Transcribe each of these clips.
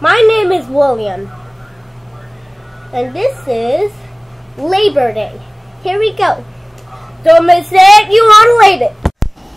My name is William. And this is Labor Day. Here we go. Don't miss it, you want to late it.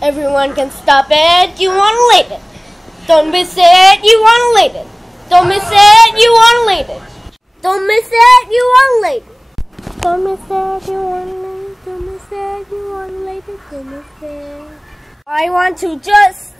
Everyone can stop it, you want to late it. Don't miss it, you want to late it. Don't miss it, you want to late it. Don't miss it, you to late it. Don't miss it, you want to late it. Don't miss it, you late it. Don't miss it. I want to just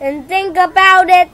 and think about it.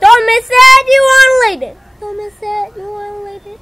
Don't miss it, you want it. Don't miss it, you want it.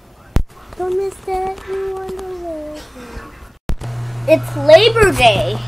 Don't miss it, you want it. It's Labor Day.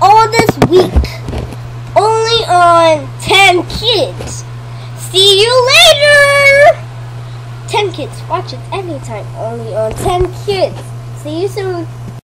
All this week. Only on 10 kids. See you later! 10 kids. Watch it anytime. Only on 10 kids. See you soon.